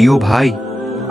প্রিয় ভাই,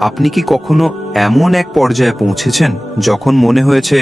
আপনি কি কখনো এমন এক পর্যায়ে পৌঁছেছেন যখন মনে হয়েছে,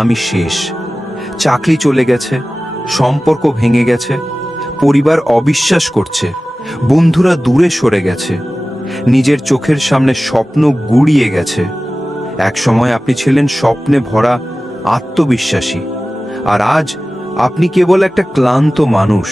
আমি শেষ, চাকরি চলে গেছে, সম্পর্ক ভেঙে গেছে, পরিবার অবিশ্বাস করছে, বন্ধুরা দূরে সরে গেছে, নিজের চোখের সামনে স্বপ্ন গুড়িয়ে গেছে এক সময় আপনি ছিলেন স্বপ্নে ভরা আত্মবিশ্বাসী, আর আজ আপনি কেবল একটা ক্লান্ত মানুষ,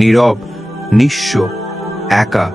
নীরব, নিঃস্ব, একা।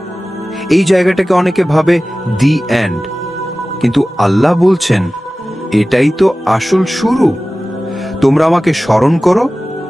এই জায়গাটাকে অনেকে ভাবে দি এন্ড কিন্তু আল্লাহ বলছেন, এটাই তো আসল শুরু। তোমরা আমাকে স্মরণ করো,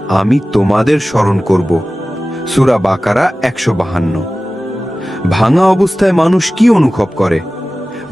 আমি তোমাদের স্মরণ করব। সুরা বাকারা একশো বাহান্ন। ভাঙা অবস্থায় মানুষ কি অনুভব করে?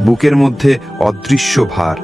বুকের মধ্যে অদৃশ্য ভার।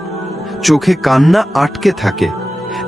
চোখে কান্না আটকে থাকে।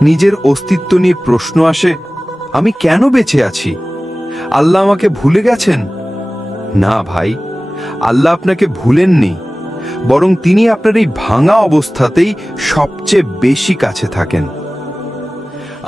নিজের অস্তিত্ব নিয়ে প্রশ্ন আসে, আমি কেন বেঁচে আছি? আল্লাহ আমাকে ভুলে গেছেন? না ভাই আল্লাহ আপনাকে ভুলেননি, বরং তিনি আপনার এই ভাঙা অবস্থাতেই সবচেয়ে বেশি কাছে থাকেন।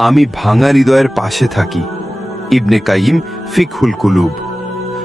আমি ভাঙা হৃদয়ের পাশে থাকি, ইবনে কাইম ফিকহুল কুলুব।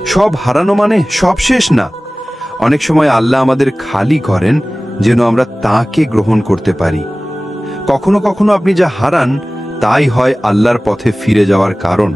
সব হারানো মানে সব শেষ না। অনেক সময় আল্লাহ আমাদের খালি করেন, যেন আমরা তাকে গ্রহণ করতে পারি। কখনো কখনো আপনি যা হারান, তাই হয় আল্লাহর পথে ফিরে যাওয়ার কারণ।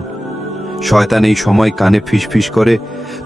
শয়তান এই সময় কানে ফিসফিস করে,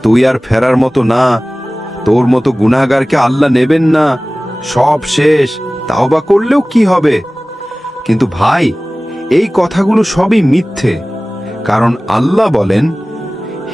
তুই আর ফেরার মতো না, তোর মতো গুনাহগারকে আল্লাহ নেবেন না, সব শেষ তাও বা করলেও কি হবে? কিন্তু ভাই, এই কথাগুলো সবই মিথ্যে, কারণ আল্লাহ বলেন,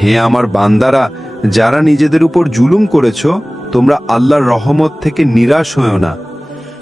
হে আমার বান্দারা, যারা নিজেদের উপর জুলুম করেছ, তোমরা আল্লাহর রহমত থেকে নিরাশ হয়েও না।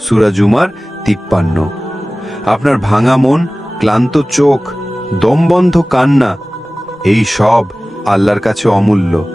সুরা জুমার তিপ্পান্ন। আপনার ভাঙা মন, ক্লান্ত চোখ দমবন্ধ কান্না এই সব আল্লাহর কাছে অমূল্য।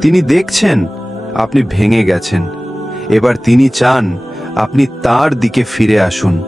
তিনি দেখছেন আপনি ভেঙে গেছেন। এবার তিনি চান আপনি তার দিকে ফিরে আসুন।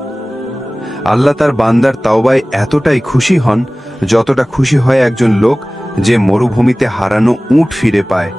আল্লাহ তার বান্দার তাওবায় এতটাই খুশি হন, যতটা খুশি হয় একজন লোক যে মরুভূমিতে হারানো উট ফিরে পায়।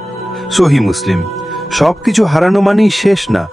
সহি মুসলিম, সবকিছু হারানো মানেই শেষ না,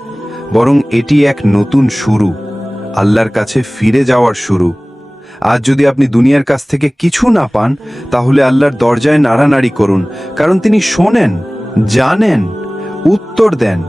বরং এটি এক নতুন শুরু, আল্লাহর কাছে ফিরে যাওয়ার শুরু। আজ যদি আপনি দুনিয়ার কাছ থেকে কিছু না পান, তাহলে আল্লাহর দরজায় নাড়ানাড়ি করুন, কারণ তিনি শোনেন, জানেন, উত্তর দেন।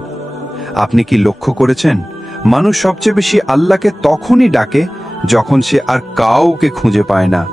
আপনি কি লক্ষ্য করেছেন, মানুষ সবচেয়ে বেশি আল্লাহকে তখনই ডাকে যখন সে আর কাউকে খুঁজে পায় না?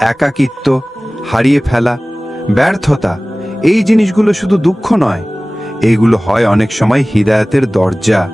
একাকিত্ব, হারিয়ে ফেলা, ব্যর্থতা, এই জিনিসগুলো শুধু দুঃখ নয় এইগুলো হয় অনেক সময় হৃদায়তের দরজা।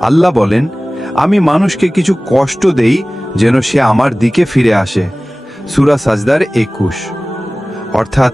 আল্লাহ বলেন আমি মানুষকে কিছু কষ্ট দেই যেন সে আমার দিকে ফিরে আসে। সুরা সাজদার একুশ। অর্থাৎ,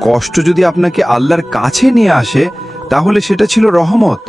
কষ্ট যদি আপনাকে আল্লাহর কাছে নিয়ে আসে, তাহলে সেটা ছিল রহমত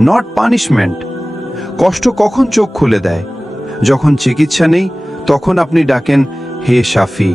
নট পানিশমেন্ট কষ্ট কখন চোখ খুলে দেয়? যখন চিকিৎসা নেই, তখন আপনি ডাকেন, হে শাফি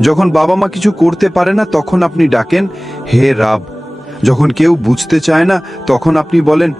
যখন বাবা মা কিছু করতে পারে না, তখন আপনি ডাকেন, হে রাব। যখন কেউ বুঝতে চায় না, তখন আপনি বলেন,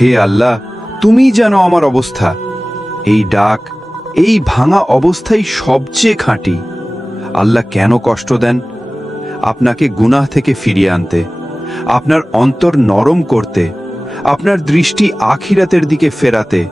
হে আল্লাহ তুমিই যেন আমার অবস্থা। এই ডাক, এই ভাঙা অবস্থাই সবচেয়ে খাঁটি। আল্লাহ কেন কষ্ট দেন? আপনাকে গুনাহ থেকে ফিরিয়ে আনতে, আপনার অন্তর নরম করতে, আপনার দৃষ্টি আখিরাতের দিকে ফেরাতে।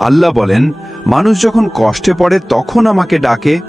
আল্লাহ বলেন, মানুষ যখন কষ্টে পড়ে তখন আমাকে ডাকে,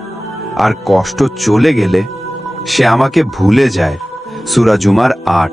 আর কষ্ট চলে গেলে সে আমাকে ভুলে যায়। সুরাজুমার আট।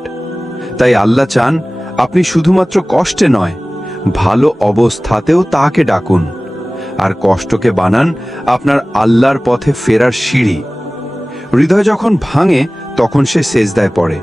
তাই আল্লাহ চান, আপনি শুধুমাত্র কষ্টে নয় ভালো অবস্থাতেও তাকে ডাকুন, আর কষ্টকে বানান আপনার আল্লাহর পথে ফেরার সিঁড়ি। হৃদয় যখন ভাঙে, তখন সে সেজদায় পড়ে।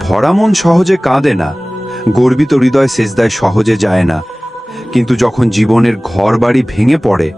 ভরা মন সহজে কাঁদে না, গর্বিত হৃদয় সেজদায় সহজে যায় না। কিন্তু যখন জীবনের ঘর বাড়ি ভেঙে পড়ে,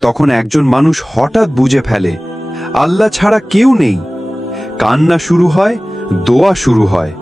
তখন একজন মানুষ হঠাৎ বুঝে ফেলে, আল্লাহ ছাড়া কেউ নেই। কান্না শুরু হয়, দোয়া শুরু হয়,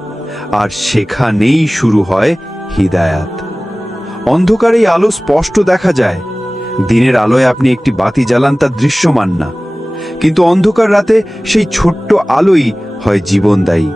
আর সেখানেই শুরু হয় হিদায়াত। অন্ধকারেই আলো স্পষ্ট দেখা যায়। দিনের আলোয় আপনি একটি বাতি জ্বালান, তা দৃশ্যমান না। কিন্তু অন্ধকার রাতে সেই ছোট্ট আলোই হয় জীবনদায়ী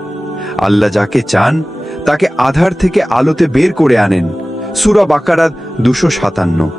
আল্লাহ যাকে চান, তাকে আধার থেকে আলোতে বের করে আনেন। সুরা বাকারাত দুশো সাতান্ন।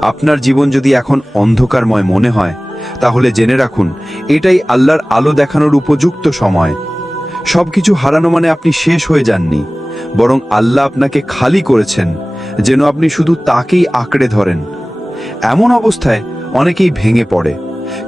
আপনার জীবন যদি এখন অন্ধকারময় মনে হয়, তাহলে জেনে রাখুন, এটাই আল্লাহর আলো দেখানোর উপযুক্ত সময়। সবকিছু হারানো মানে আপনি শেষ হয়ে যাননি, বরং আল্লাহ আপনাকে খালি করেছেন। যেন আপনি শুধু তাকেই আঁকড়ে ধরেন। এমন অবস্থায় অনেকেই ভেঙে পড়ে।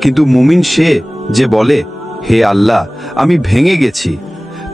কিন্তু মুমিন সে যে বলে, হে আল্লাহ, আমি ভেঙে গেছি।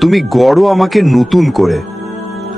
তুমি গড়ো আমাকে নতুন করে।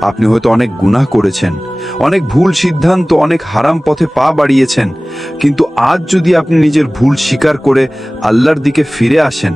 আপনি হয়তো অনেক গুনাহ করেছেন, অনেক ভুল সিদ্ধান্ত, অনেক হারাম পথে পা বাড়িয়েছেন। কিন্তু আজ যদি আপনি নিজের ভুল স্বীকার করে আল্লাহর দিকে ফিরে আসেন,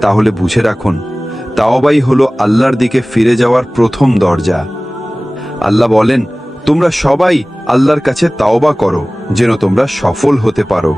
তাহলে বুঝে রাখুন, তাওবাই হলো আল্লাহর দিকে ফিরে যাওয়ার প্রথম দরজা। আল্লাহ বলেন তোমরা সবাই আল্লাহর কাছে তাওবা করো, যেন তোমরা সফল হতে পারো।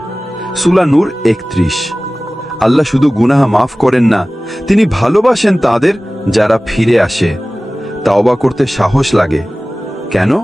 সুলা নূর একত্রিশ। আল্লাহ শুধু গুনাহা মাফ করেন না, তিনি ভালোবাসেন তাদের যারা ফিরে আসে। তাওবা করতে সাহস লাগে। কেন?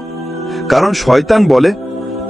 কারণ শয়তান বলে,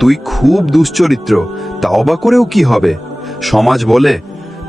তুই খুব দুশ্চরিত্র, তাওবা করেও কি হবে? সমাজ বলে,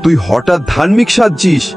তুই হঠাৎ ধার্মিক সাজছিস।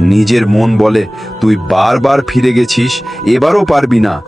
নিজের মন বলে, তুই বারবার ফিরে গেছিস, এবারও পারবি না।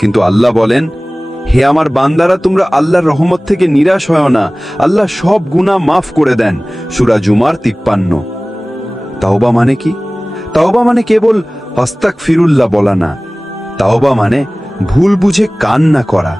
কিন্তু আল্লাহ বলেন হে আমার বান্দারা, তোমরা আল্লাহর রহমত থেকে নিরাশ হয় না। আল্লাহ সব গুনাহ মাফ করে দেন। সুরা জুমার তিপ্পান্ন। তাওবা মানে কি? তাওবা মানে কেবল হস্তাক ফিরুল্লাহ বলা না। তাওবা মানে ভুল বুঝে কান্না করা,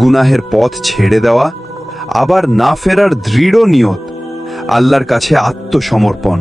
গুনাহের পথ ছেড়ে দেওয়া, আবার না ফেরার দৃঢ় নিয়ত, আল্লাহর কাছে আত্মসমর্পণ।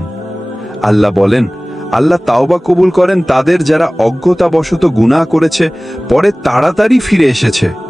আল্লাহ বলেন, আল্লাহ তাওবা কবুল করেন তাদের যারা অজ্ঞতাবশত গুনাহ করেছে, পরে তাড়াতাড়ি ফিরে এসেছে।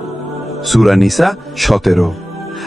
সুরা নিসা সতেরো।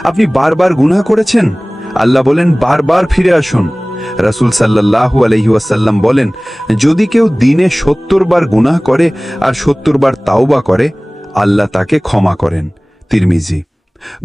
আপনি বারবার গুনাহ করেছেন? আল্লাহ বলেন, বারবার ফিরে আসুন। রাসূল সাল্লাল্লাহু আলাইহি ওয়াসাল্লাম বলেন, যদি কেউ দিনে সত্তর বার গুনাহ করে আর সত্তর বার তাওবা করে, আল্লাহ তাকে ক্ষমা করেন। তিরমিজি,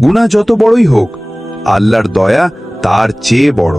গুনাহ যত বড়ই হোক, আল্লাহর দয়া তার চেয়ে বড়।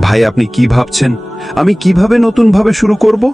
ভাই, আপনি কি ভাবছেন? আমি কীভাবে নতুনভাবে শুরু করব?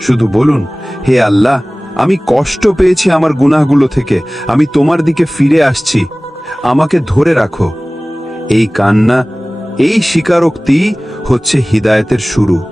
শুধু বলুন, হে আল্লাহ আমি কষ্ট পেয়েছি আমার গুনাহগুলো থেকে। আমি তোমার দিকে ফিরে আসছি। আমাকে ধরে রাখো। এই কান্না, এই স্বীকারোক্তি হচ্ছে হিদায়তের শুরু।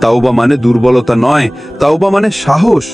তাওবা মানে দুর্বলতা নয়, তাওবা মানে সাহস।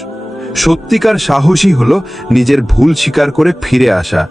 সত্যিকার সাহসই হলো নিজের ভুল স্বীকার করে ফিরে আসা।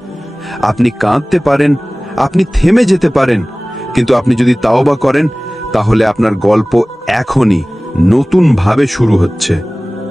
আপনি কাঁদতে পারেন, আপনি থেমে যেতে পারেন, কিন্তু আপনি যদি তাওবা করেন, তাহলে আপনার গল্প এখনই নতুনভাবে শুরু হচ্ছে।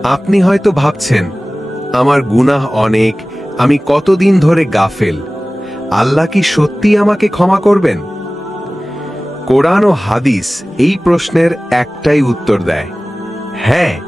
আপনি হয়তো ভাবছেন, আমার গুনাহ অনেক, আমি কতদিন ধরে গাফেল। আল্লাহ কি সত্যি আমাকে ক্ষমা করবেন? কোরআন ও হাদিস এই প্রশ্নের একটাই উত্তর দেয় হ্যাঁ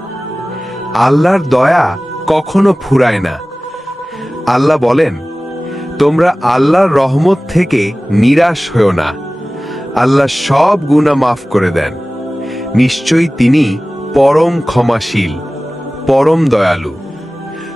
আল্লাহর দয়া কখনো ফুরায় না। আল্লাহ বলেন, তোমরা আল্লাহর রহমত থেকে নিরাশ হও না। আল্লাহ সব গুনাহ মাফ করে দেন। নিশ্চয়ই তিনি পরম ক্ষমাশীল। পরম দয়ালু।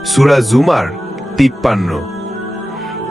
সুরা জুমার তিপ্পান্ন।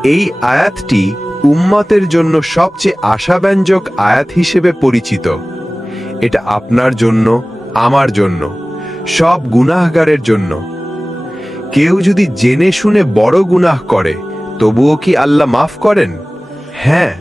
এই আয়াতটি উম্মতের জন্য সবচেয়ে আশাব্যঞ্জক আয়াত হিসেবে পরিচিত। এটা আপনার জন্য, আমার জন্য, সব গুনাহগারের জন্য। কেউ যদি জেনে শুনে বড় গুনাহ করে, তবুও কি আল্লাহ মাফ করেন? হ্যাঁ।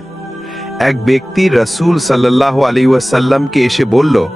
এক ব্যক্তি রসুল সাল্লাহ আলী ওয়াসাল্লামকে এসে বলল,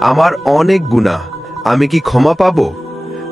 আমার অনেক গুনাহ, আমি কি ক্ষমা পাবো?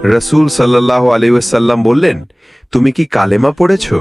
রসুল সাল্লাহ আলী ওয়াসাল্লাম বললেন, তুমি কি কালেমা পড়েছ?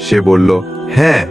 সে বলল হ্যাঁ।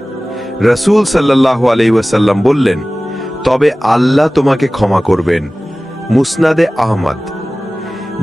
রসুল সাল্লাহ আলী ওয়াসাল্লাম বললেন, তবে আল্লাহ তোমাকে ক্ষমা করবেন। মুসনাদে আহমদ।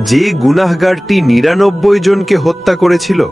যে গুনাহগারটি নিরানব্বই জনকে হত্যা করেছিল,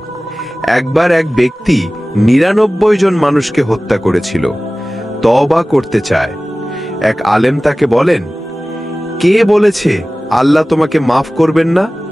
একবার এক ব্যক্তি নিরানব্বই জন মানুষকে হত্যা করেছিল। তবা করতে চায়। এক আলেম তাকে বলেন, কে বলেছে আল্লাহ তোমাকে মাফ করবেন না?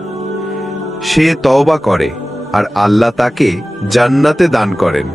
সে তওবা করে, আর আল্লাহ তাকে জান্নাতে দান করেন।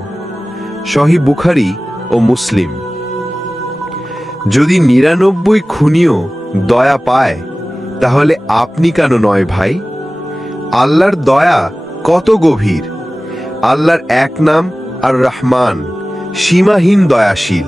সহি বুখারি ও মুসলিম। যদি নিরানব্বই খুনিও দয়া পায়, তাহলে আপনি কেন নয় ভাই? আল্লাহর দয়া কত গভীর। আল্লাহর এক নাম আর রহমান, সীমাহীন দয়াশীল।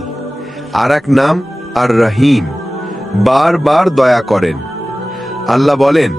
আর এক নাম আর রহিম, বারবার দয়া করেন। আল্লাহ বলেন,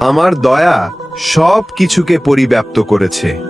আমার দয়া সব কিছুকে পরিব্যাপ্ত করেছে।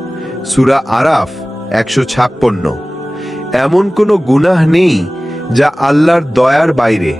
সুরা আরাফ একশো ছাপ্পন্ন। এমন কোনো গুনাহ নেই যা আল্লাহর দয়ার বাইরে।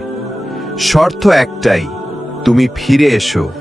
শর্ত একটাই, তুমি ফিরে এসো।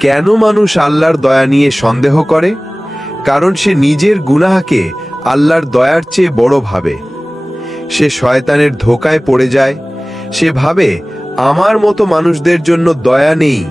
কেন মানুষ আল্লাহর দয়া নিয়ে সন্দেহ করে? কারণ সে নিজের গুনাহকে আল্লাহর দয়ার চেয়ে বড় ভাবে। সে শয়তানের ধোকায় পড়ে যায়। সে ভাবে, আমার মতো মানুষদের জন্য দয়া নেই।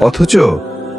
অথচ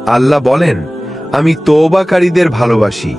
আল্লাহ বলেন, আমি তৌবাকারীদের ভালোবাসি।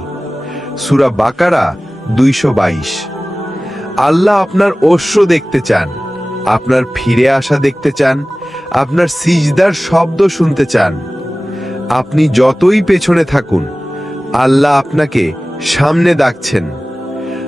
সুরা বাকারা দুইশো বাইশ। আল্লাহ আপনার অশ্র দেখতে চান, আপনার ফিরে আসা দেখতে চান, আপনার সিজদার শব্দ শুনতে চান। আপনি যতই পেছনে থাকুন, আল্লাহ আপনাকে সামনে ডাকছেন।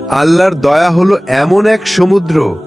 আল্লাহর দয়া হলো এমন এক সমুদ্র,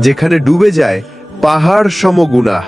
যেখানে ডুবে যায় পাহাড় সমগুণা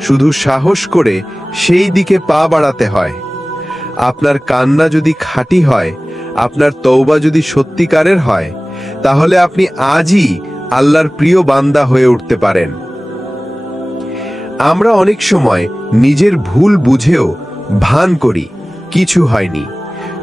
শুধু সাহস করে সেই দিকে পা বাড়াতে হয়। আপনার কান্না যদি খাঁটি হয়, আপনার তৌবা যদি সত্যিকারের হয়, তাহলে আপনি আজই আল্লাহর প্রিয় বান্দা হয়ে উঠতে পারেন। আমরা অনেক সময় নিজের ভুল বুঝেও ভান করি, কিছু হয়নি।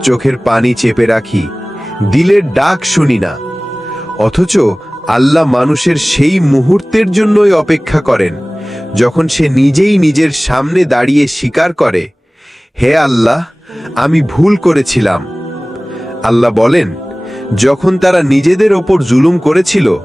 চোখের পানি চেপে রাখি, দিলের ডাক শুনি না। অথচ আল্লাহ মানুষের সেই মুহূর্তের জন্যই অপেক্ষা করেন। যখন সে নিজেই নিজের সামনে দাঁড়িয়ে স্বীকার করে, হে আল্লাহ, আমি ভুল করেছিলাম। আল্লাহ বলেন, যখন তারা নিজেদের ওপর জুলুম করেছিল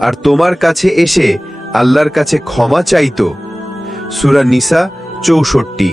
আর তোমার কাছে এসে আল্লাহর কাছে ক্ষমা চাইত। সুরা নিসা চৌষট্টি।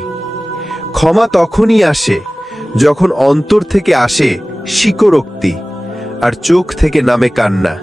ক্ষমা তখনই আসে যখন অন্তর থেকে আসে শিকরোক্তি আর চোখ থেকে নামে কান্না।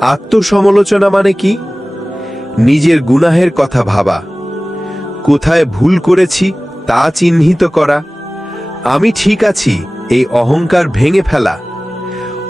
আত্মসমালোচনা মানে কি? নিজের গুনাহের কথা ভাবা। কোথায় ভুল করেছি তা চিহ্নিত করা। আমি ঠিক আছি, এই অহংকার ভেঙে ফেলা।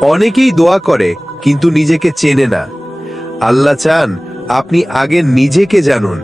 অনেকেই দোয়া করে, কিন্তু নিজেকে চেনে না। আল্লাহ চান, আপনি আগে নিজেকে জানুন,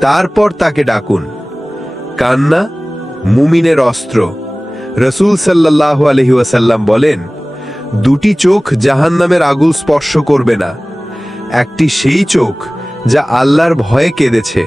তারপর তাকে ডাকুন। কান্না, মুমিনের অস্ত্র। রসুল সাল্লাহ আলহি ওয়াসাল্লাম বলেন, দুটি চোখ জাহান্নামের আগুল স্পর্শ করবে না। একটি সেই চোখ যা আল্লাহর ভয়ে কেঁদেছে।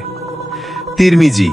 তিরমিজি,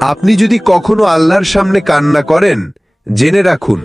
আপনি যদি কখনো আল্লাহর সামনে কান্না করেন, জেনে রাখুন,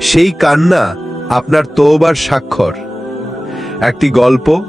সেই কান্না আপনার তোবার স্বাক্ষর। একটি গল্প,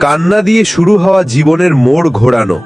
কান্না দিয়ে শুরু হওয়া জীবনের মোড় ঘোরানো।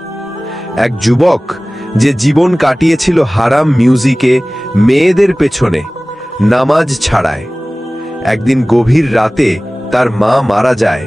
এক যুবক যে জীবন কাটিয়েছিল হারাম মিউজিকে মেয়েদের পেছনে, নামাজ ছাড়ায়। একদিন গভীর রাতে তার মা মারা যায়।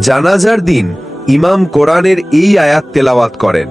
জানাজার দিন ইমাম কোরআনের এই আয়াত তেলাওয়াত করেন।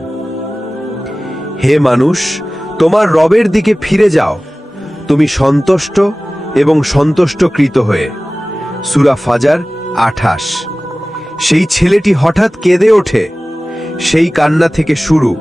হে মানুষ, তোমার রবের দিকে ফিরে যাও। তুমি সন্তুষ্ট এবং সন্তুষ্টকৃত হয়ে। সুরা ফাজার আঠাশ। সেই ছেলেটি হঠাৎ কেঁদে ওঠে। সেই কান্না থেকে শুরু।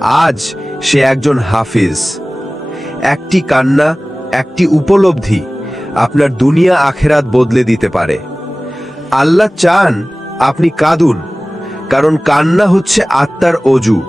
আজ সে একজন হাফিজ। একটি কান্না, একটি উপলব্ধি আপনার দুনিয়া আখেরাত বদলে দিতে পারে। আল্লাহ চান আপনি কাঁদুন। কারণ কান্না হচ্ছে আত্মার অজু।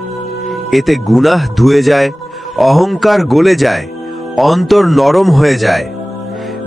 এতে গুনাহ ধুয়ে যায়, অহংকার গলে যায়, অন্তর নরম হয়ে যায়।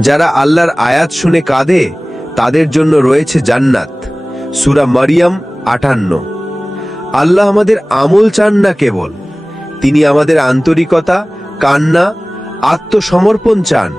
যারা আল্লাহর আয়াত শুনে কাঁদে, তাদের জন্য রয়েছে জান্নাত। সুরা মারিয়াম আটান্ন। আল্লাহ আমাদের আমল চান না কেবল, তিনি আমাদের আন্তরিকতা, কান্না, আত্মসমর্পণ চান।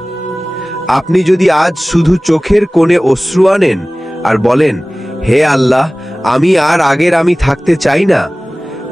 আপনি যদি আজ শুধু চোখের কোণে অশ্রু আনেন আর বলেন, হে আল্লাহ আমি আর আগের আমি থাকতে চাই না।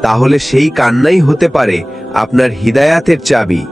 তাহলে সেই কান্নাই হতে পারে আপনার হিদায়াতের চাবি।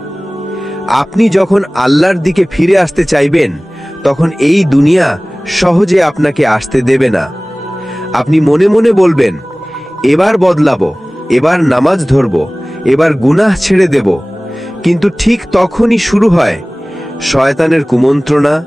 আপনি যখন আল্লাহর দিকে ফিরে আসতে চাইবেন, তখন এই দুনিয়া সহজে আপনাকে আসতে দেবে না। আপনি মনে মনে বলবেন, এবার বদলাবো, এবার নামাজ ধরব, এবার গুনাহ ছেড়ে দেব। কিন্তু ঠিক তখনই শুরু হয় শয়তানের কুমন্ত্রণা,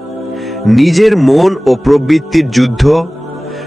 নিজের মন ও প্রবৃত্তির যুদ্ধ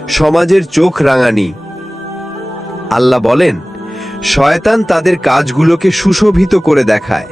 সমাজের চোখ রাঙানি। আল্লাহ বলেন, শয়তান তাদের কাজগুলোকে সুশোভিত করে দেখায়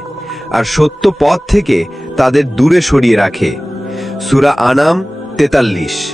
আর সত্য পথ থেকে তাদের দূরে সরিয়ে রাখে। সুরা আনাম তেতাল্লিশ।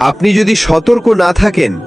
আপনি যদি সতর্ক না থাকেন,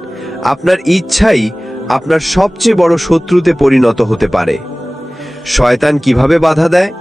আপনার ইচ্ছাই আপনার সবচেয়ে বড় শত্রুতে পরিণত হতে পারে। শয়তান কীভাবে বাধা দেয়?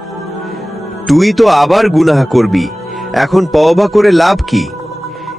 তুই তো আবার গুনাহ করবি। এখন পওবা করে লাভ কি?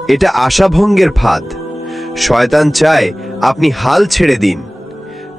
এটা আশাভঙ্গের ফাঁদ। শয়তান চায় আপনি হাল ছেড়ে দিন।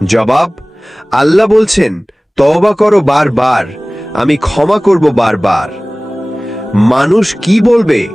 জবাব, আল্লাহ বলছেন, তওবা করো বারবার, আমি ক্ষমা করব বারবার। মানুষ কি বলবে?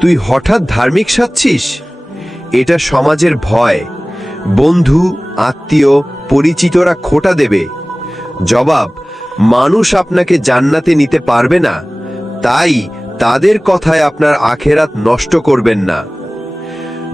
তুই হঠাৎ ধার্মিক সাচ্ছিস? এটা সমাজের ভয়। বন্ধু, আত্মীয়, পরিচিতরা খোটা দেবে। জবাব, মানুষ আপনাকে জান্নাতে নিতে পারবে না। তাই তাদের কথায় আপনার আখেরাত নষ্ট করবেন না।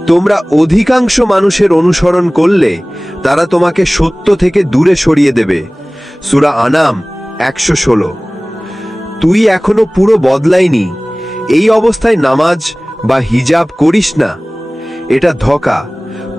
তোমরা অধিকাংশ মানুষের অনুসরণ করলে তারা তোমাকে সত্য থেকে দূরে সরিয়ে দেবে। সুরা আনাম একশো ষোলো। তুই এখনও পুরো বদলাইনি। এই অবস্থায় নামাজ বা হিজাব করিস না। এটা ধকা।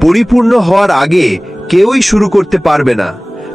পরিপূর্ণ হওয়ার আগে কেউই শুরু করতে পারবে না।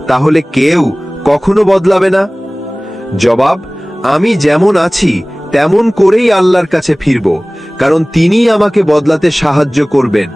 তাহলে কেউ কখনো বদলাবে না? জবাব, আমি যেমন আছি তেমন করেই আল্লাহর কাছে ফিরব, কারণ তিনিই আমাকে বদলাতে সাহায্য করবেন।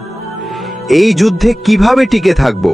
এই যুদ্ধে কীভাবে টিকে থাকব?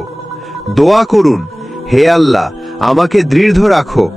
দোয়া করুন, হে আল্লাহ, আমাকে দৃঢ় রাখো।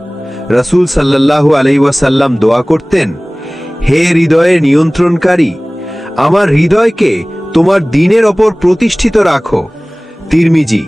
রসুল সাল্লাল্লাহু আলাই দোয়া করতেন, হে হৃদয়ের নিয়ন্ত্রণকারী, আমার হৃদয়কে তোমার দিনের ওপর প্রতিষ্ঠিত রাখো। তিরমিজি,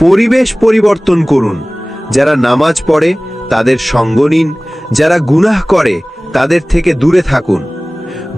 পরিবেশ পরিবর্তন করুন। যারা নামাজ পড়ে, তাদের সঙ্গ নিন। যারা গুনাহ করে তাদের থেকে দূরে থাকুন।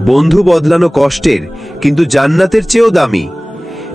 বন্ধু বদলানো কষ্টের, কিন্তু জান্নাতের চেয়েও দামি।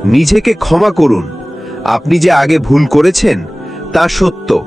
নিজেকে ক্ষমা করুন। আপনি যে আগে ভুল করেছেন, তা সত্য।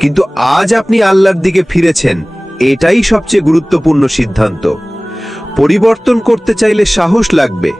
কিন্তু আজ আপনি আল্লাহর দিকে ফিরেছেন, এটাই সবচেয়ে গুরুত্বপূর্ণ সিদ্ধান্ত। পরিবর্তন করতে চাইলে সাহস লাগবে।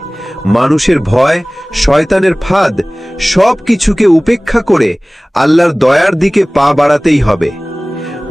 মানুষের ভয়, শয়তানের ফাঁদ সব কিছুকে উপেক্ষা করে আল্লাহর দয়ার দিকে পা বাড়াতেই হবে।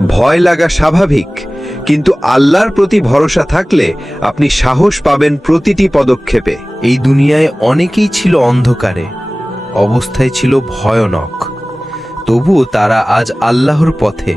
ভয় লাগা স্বাভাবিক। কিন্তু আল্লাহর প্রতি ভরসা থাকলে আপনি সাহস পাবেন প্রতিটি পদক্ষেপে। এই দুনিয়ায় অনেকেই ছিল অন্ধকারে, অবস্থায় ছিল ভয়ানক। তবুও তারা আজ আল্লাহর পথে।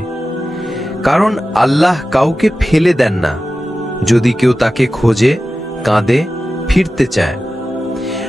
কারণ আল্লাহ কাউকে ফেলে দেন না। যদি কেউ তাকে খোঁজে, কাঁদে, ফিরতে চায়।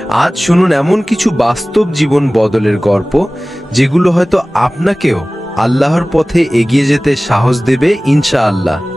আজ শুনুন এমন কিছু বাস্তব জীবন বদলের গল্প, যেগুলো হয়তো আপনাকেও আল্লাহর পথে এগিয়ে যেতে সাহস দেবে ইনশাআল্লাহ।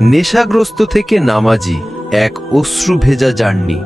নেশাগ্রস্ত থেকে নামাজি এক অশ্রু ভেজা জার্নি।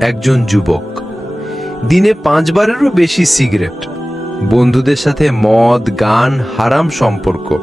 একজন যুবক। দিনে পাঁচবারেরও বেশি সিগারেট। বন্ধুদের সাথে মদ, গান, হারাম সম্পর্ক।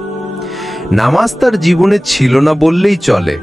নামাজ তার জীবনে ছিল না বললেই চলে।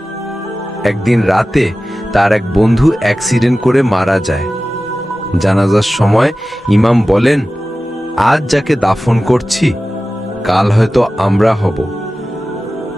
একদিন রাতে তার এক বন্ধু অ্যাক্সিডেন্ট করে মারা যায়। জানাজার সময় ইমাম বলেন, আজ যাকে দাফন করছি, কাল হয়তো আমরা হব।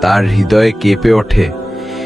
তার হৃদয়ে কেঁপে ওঠে।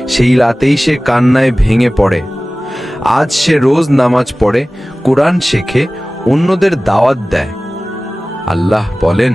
সেই রাতেই সে কান্নায় ভেঙে পড়ে। আজ সে রোজ নামাজ পড়ে, কোরআন শেখে, অন্যদের দাওয়াত দেয়। আল্লাহ বলেন,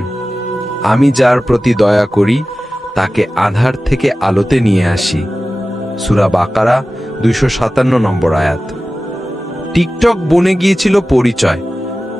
আমি যার প্রতি দয়া করি, তাকে আধার থেকে আলোতে নিয়ে আসি। সুরা বাকারা, দুইশো সাতান্ন নম্বর আয়াত। টিকটক বনে গিয়েছিল পরিচয়।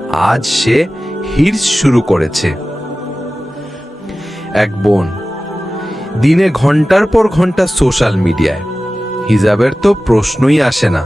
আজ সে হিরস শুরু করেছে। এক বোন দিনে ঘণ্টার পর ঘণ্টা সোশ্যাল মিডিয়ায়। হিজাবের তো প্রশ্নই আসে না।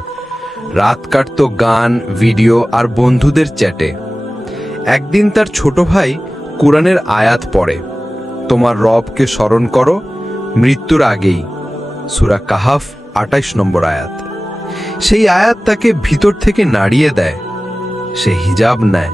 রাত কাটত গান, ভিডিও আর বন্ধুদের চ্যাটে। একদিন তার ছোট ভাই কোরআনের আয়াত পড়ে, তোমার রবকে স্মরণ করো, মৃত্যুর আগেই। সুরা কাহাফ আটাইশ নম্বর আয়াত। সেই আয়াত তাকে ভিতর থেকে নাড়িয়ে দেয়। সে হিজাব নেয়,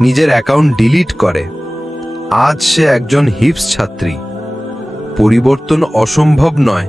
নিজের অ্যাকাউন্ট ডিলিট করে। আজ সে একজন হিপস ছাত্রী। পরিবর্তন অসম্ভব নয়,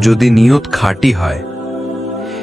যদি নিয়ত খাঁটি হয়।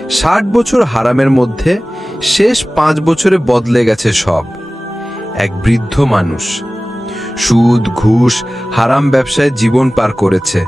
ষাট বছর হারামের মধ্যে শেষ পাঁচ বছরে বদলে গেছে সব। এক বৃদ্ধ মানুষ। সুদ, ঘুষ, হারাম ব্যবসায় জীবন পার করেছে।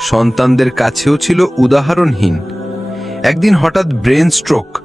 সন্তানদের কাছেও ছিল উদাহরণহীন। একদিন হঠাৎ ব্রেন স্ট্রোক।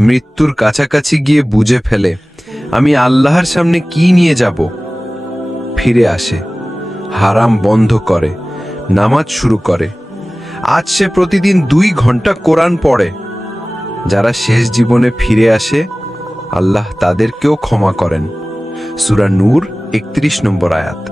মৃত্যুর কাছাকাছি গিয়ে বুঝে ফেলে, আমি আল্লাহর সামনে কি নিয়ে যাব? ফিরে আসে। হারাম বন্ধ করে, নামাজ শুরু করে। আজ সে প্রতিদিন দুই ঘণ্টা কোরআন পড়ে। যারা শেষ জীবনে ফিরে আসে, আল্লাহ তাদেরকেও ক্ষমা করেন। সুরা নূর একত্রিশ নম্বর আয়াত।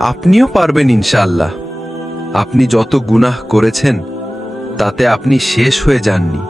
আপনিও পারবেন ইনশাআল্লাহ। আপনি যত গুনাহ করেছেন, তাতে আপনি শেষ হয়ে যাননি।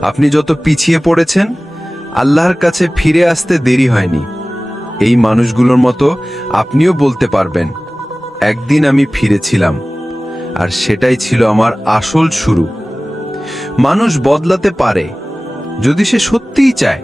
আপনি যত পিছিয়ে পড়েছেন, আল্লাহর কাছে ফিরে আসতে দেরি হয়নি। এই মানুষগুলোর মতো আপনিও বলতে পারবেন, একদিন আমি ফিরেছিলাম, আর সেটাই ছিল আমার আসল শুরু। মানুষ বদলাতে পারে, যদি সে সত্যিই চায়।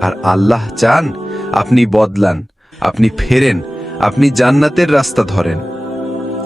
আর আল্লাহ চান আপনি বদলান, আপনি ফেরেন, আপনি জান্নাতের রাস্তা ধরেন।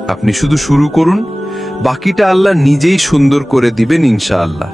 আপনি শুধু শুরু করুন, বাকিটা আল্লাহ নিজেই সুন্দর করে দিবেন ইনশাআল্লাহ।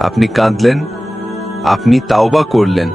আপনি কাঁদলেন, আপনি তাওবা করলেন।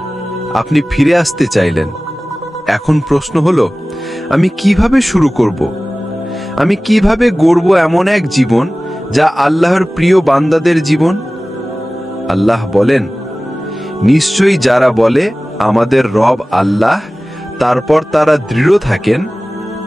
আপনি ফিরে আসতে চাইলেন। এখন প্রশ্ন হলো, আমি কীভাবে শুরু করব? আমি কীভাবে গড়ব এমন এক জীবন যা আল্লাহর প্রিয় বান্দাদের জীবন? আল্লাহ বলেন, নিশ্চয়ই যারা বলে, আমাদের রব আল্লাহ তারপর তারা দৃঢ় থাকেন,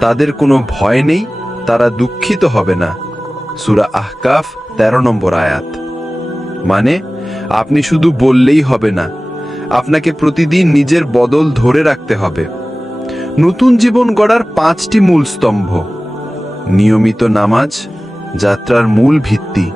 তাদের কোনো ভয় নেই, তারা দুঃখিত হবে না। সুরা আহকাফ তেরো নম্বর আয়াত। মানে আপনি শুধু বললেই হবে না আপনাকে প্রতিদিন নিজের বদল ধরে রাখতে হবে। নতুন জীবন গড়ার পাঁচটি মূল স্তম্ভ। নিয়মিত নামাজ, যাত্রার মূল ভিত্তি।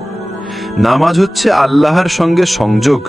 নামাজ হচ্ছে আল্লাহর সঙ্গে সংযোগ।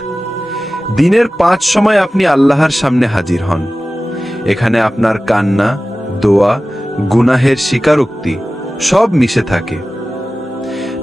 দিনের পাঁচ সময় আপনি আল্লাহর সামনে হাজির হন। এখানে আপনার কান্না, দোয়া, গুনাহের স্বীকারোক্তি সব মিশে থাকে।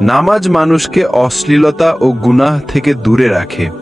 নামাজ মানুষকে অশ্লীলতা ও গুনাহ থেকে দূরে রাখে।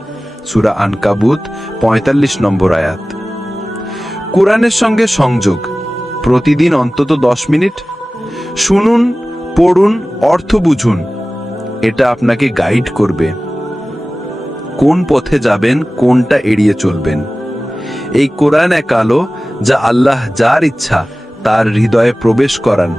সুরা আনকাবুত, পঁয়তাল্লিশ নম্বর আয়াত। কোরআনের সঙ্গে সংযোগ। প্রতিদিন অন্তত দশ মিনিট। শুনুন, পড়ুন, অর্থ বুঝুন। এটা আপনাকে গাইড করবে। কোন পথে যাবেন, কোনটা এড়িয়ে চলবেন। এই কোরআন এক আলো যা আল্লাহ যার ইচ্ছা, তার হৃদয়ে প্রবেশ করান।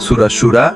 সুরা সুরা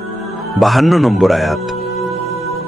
বাহান্ন নম্বর আয়াত।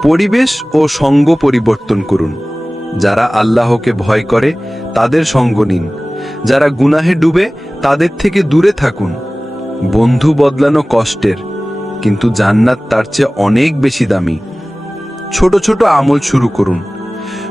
পরিবেশ ও সঙ্গ পরিবর্তন করুন। যারা আল্লাহকে ভয় করে, তাদের সঙ্গ নিন। যারা গুনাহে ডুবে, তাদের থেকে দূরে থাকুন। বন্ধু বদলানো কষ্টের, কিন্তু জান্নাত তার চেয়ে অনেক বেশি দামি। ছোট ছোট আমল শুরু করুন।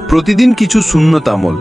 প্রতিদিন কিছু সুন্নত আমল।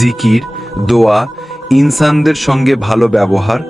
জিকির, দোয়া, ইনসানদের সঙ্গে ভালো ব্যবহার।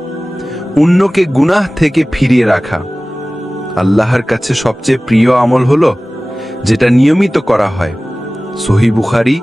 অন্যকে গুনাহ থেকে ফিরিয়ে রাখা। আল্লাহর কাছে সবচেয়ে প্রিয় আমল হলো, যেটা নিয়মিত করা হয়। সহি বুখারি,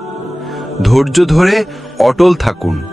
ধৈর্য ধরে অটল থাকুন।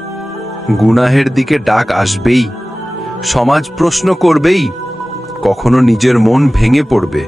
গুনাহের দিকে ডাক আসবেই। সমাজ প্রশ্ন করবেই, কখনো নিজের মন ভেঙে পড়বে।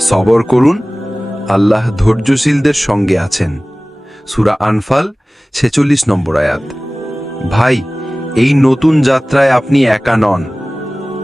সবর করুন, আল্লাহ ধৈর্যশীলদের সঙ্গে আছেন। সুরা আনফাল ছেচল্লিশ নম্বর আয়াত। ভাই, এই নতুন যাত্রায় আপনি একা নন।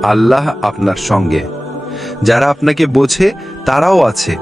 আল্লাহ আপনার সঙ্গে। যারা আপনাকে বোঝে, তারাও আছে।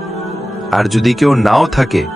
আর যদি কেউ নাও থাকে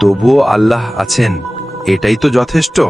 তবুও আল্লাহ আছেন, এটাই তো যথেষ্ট।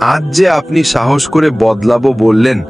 আজ যে আপনি সাহস করে বদলাবো বললেন,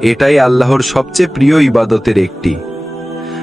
এটাই আল্লাহর সবচেয়ে প্রিয় ইবাদতের একটি।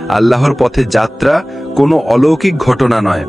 আল্লাহর পথে যাত্রা কোনো অলৌকিক ঘটনা নয়।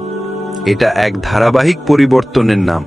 এটা এক ধারাবাহিক পরিবর্তনের নাম,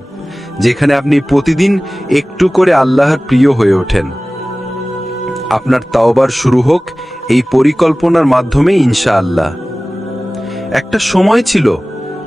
যেখানে আপনি প্রতিদিন একটু করে আল্লাহর প্রিয় হয়ে ওঠেন। আপনার তাওবার শুরু হোক, এই পরিকল্পনার মাধ্যমে ইনশাআল্লাহ। একটা সময় ছিল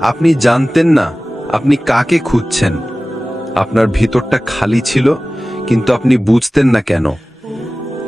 আপনি জানতেন না আপনি কাকে খুঁজছেন। আপনার ভিতরটা খালি ছিল, কিন্তু আপনি বুঝতেন না কেন।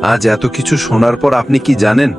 আজ এত কিছু শোনার পর আপনি কি জানেন?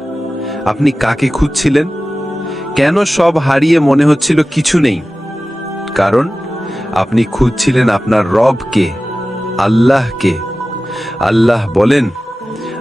আপনি কাকে খুঁজছিলেন? কেন সব হারিয়ে মনে হচ্ছিল কিছু নেই? কারণ আপনি খুঁজছিলেন আপনার রবকে, আল্লাহকে। আল্লাহ বলেন,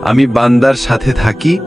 আমি বান্দার সাথে থাকি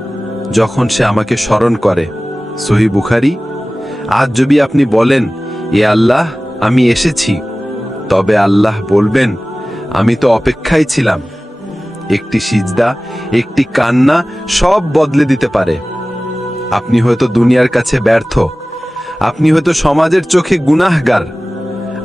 যখন সে আমাকে স্মরণ করে। সহি বুখারি আজ যদি আপনি বলেন, এ আল্লাহ, আমি এসেছি। তবে আল্লাহ বলবেন, আমি তো অপেক্ষায় ছিলাম। একটি সিজদা, একটি কান্না সব বদলে দিতে পারে। আপনি হয়তো দুনিয়ার কাছে ব্যর্থ। আপনি হয়তো সমাজের চোখে গুনাহগার।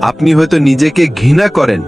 আপনি হয়তো নিজেকে ঘৃণা করেন।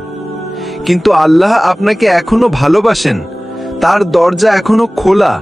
কিন্তু আল্লাহ আপনাকে এখনও ভালোবাসেন। তার দরজা এখনও খোলা।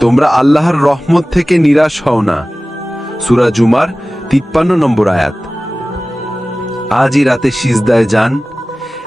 তোমরা আল্লাহর রহমত থেকে নিরাশ হও না। সুরা জুমার তিপ্পান্ন নম্বর আয়াত। আজই রাতে সিজদায় যান,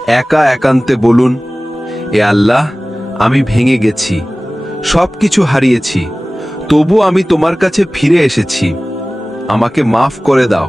একা একান্তে বলুন, এ আল্লাহ, আমি ভেঙে গেছি সব কিছু হারিয়েছি, তবু আমি তোমার কাছে ফিরে এসেছি। আমাকে মাফ করে দাও,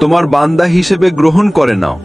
তোমার বান্দা হিসেবে গ্রহণ করে নাও।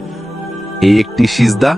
এই একটি সিজদা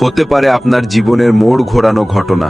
হতে পারে আপনার জীবনের মোড় ঘোরানো ঘটনা।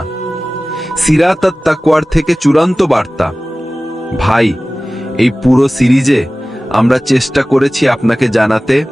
সিরাত আর তাকওয়ার থেকে চূড়ান্ত বার্তা। ভাই এই পুরো সিরিজে আমরা চেষ্টা করেছি আপনাকে জানাতে,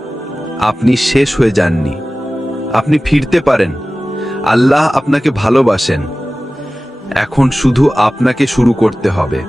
আপনি শেষ হয়ে যাননি। আপনি ফিরতে পারেন। আল্লাহ আপনাকে ভালোবাসেন। এখন শুধু আপনাকে শুরু করতে হবে।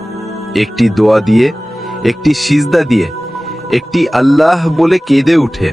একটি দোয়া দিয়ে, একটি সিজদা দিয়ে, একটি আল্লাহ বলে কেঁদে উঠে।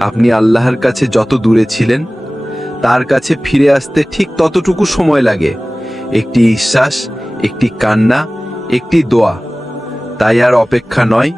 আপনি আল্লাহর কাছে যত দূরে ছিলেন, তার কাছে ফিরে আসতে ঠিক ততটুকু সময় লাগে। একটি বিশ্বাস একটি কান্না, একটি দোয়া। তাই আর অপেক্ষা নয়।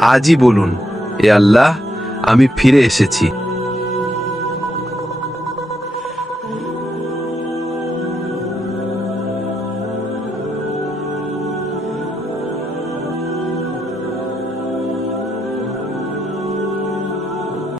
আজই বলুন এ আল্লাহ আমি ফিরে এসেছি।